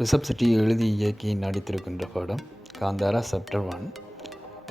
ரிஷப் செட்டி எழுதி இயக்கி நடித்திருக்கின்ற படம் காந்தாரா சாப்டர் ஒன்.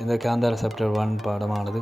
இந்த காந்தாரா சாப்டர் ஒன் படமானது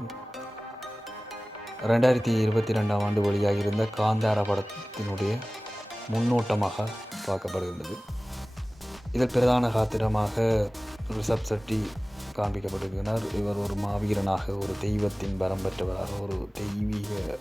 ரெண்டாயிரத்தி இருபத்தி ரெண்டாம் ஆண்டு வெளியாகியிருந்த காந்தாரா படத்தினுடைய முன்னோட்டமாக பார்க்கப்படுகின்றது. இதில் பிரதான காத்திரமாக ரிஷப் செட்டி காண்பிக்கப்பட்டிருக்கிறார் இவர் ஒரு மாவீரனாக ஒரு தெய்வத்தின் பரம் பெற்றவராக ஒரு தெய்வீக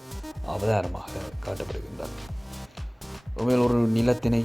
அவதாரமாக காட்டப்படுகின்றார். உண்மையில் ஒரு நிலத்தினை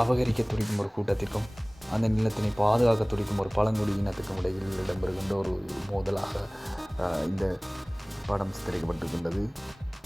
அபகரிக்க துடிக்கும் ஒரு கூட்டத்திற்கும் அந்த நிலத்தினை பாதுகாக்க துடிக்கும் ஒரு பழங்குடி இனத்துக்கும் இடையில் இடம்பெறுகின்ற ஒரு மோதலாக இந்த படம் சித்தரிக்கப்பட்டிருக்கின்றது.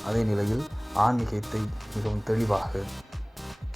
அதே நிலையில் ஆன்மீகத்தை மிகவும் தெளிவாக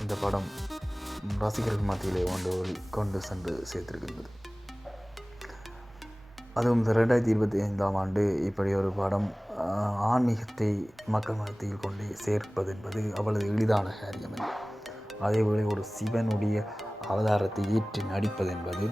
இந்த படம் ரசிகர்கள் மத்தியிலே கொண்டு கொண்டு சென்று சேர்த்திருக்கின்றது. அதுவும் இந்த ரெண்டாயிரத்தி இருபத்தி ஐந்தாம் ஆண்டு இப்படி ஒரு படம் ஆன்மீகத்தை மக்கள் மத்தியில் கொண்டு சேர்ப்பது என்பது அவ்வளவு எளிதான காரியம் அல்ல. அதேபோல ஒரு சிவனுடைய அவதாரத்தை ஏற்று நடிப்பது என்பது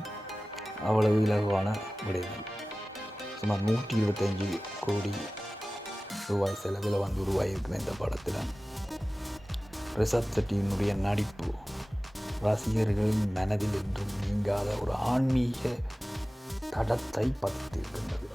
அவ்வளவு இலகுவான விடயம் சுமார் நூற்றி இருபத்தஞ்சு கோடி ரூபாய் செலவில் வந்து உருவாகியிருக்கிற இந்த படத்தில் ரிஷப் செட்டியினுடைய நடிப்பு ரசிகர்களின் மனதில் என்றும் நீங்காத ஒரு ஆன்மீக தடத்தை பதித்திருக்கின்றது.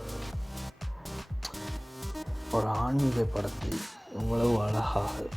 ஒரு ஆன்மீக படத்தை இவ்வளவு அழகாக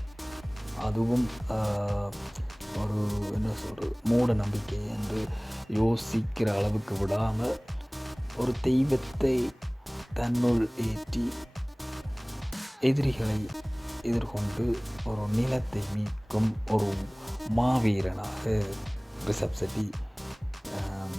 அதுவும் ஒரு என்ன சொல்கிறது மூட நம்பிக்கை என்று யோசிக்கிற அளவுக்கு விடாமல் ஒரு தெய்வத்தை தன்னுள் ஏற்றி எதிரிகளை எதிர்கொண்டு ஒரு நிலத்தை மீட்கும் ஒரு மாவீரனாக ரிஷப் செட்டி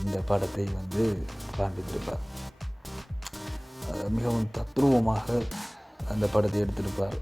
இந்த படத்தை வந்து காண்பித்திருப்பார். மிகவும் தத்ரூபமாக அந்த படத்தை எடுத்திருப்பார்.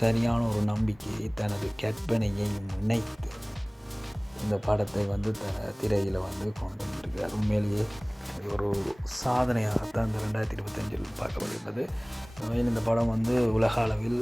சரியான ஒரு நம்பிக்கையை தனது கற்பனையை இணைத்து இந்த படத்தை வந்து த திரையில் வந்து கொண்டு வந்திருக்கிறார் உண்மையிலேயே ஒரு சாதனையாகத்தான் இந்த ரெண்டாயிரத்தி இருபத்தஞ்சில் பார்க்கப்படுகின்றது உண்மையில் இந்த படம் வந்து உலக அளவில்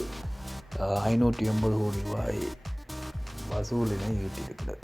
ஐநூற்றி எண்பது கோடி ரூபாய் வசூலினை ஈட்டியிருக்கிறது.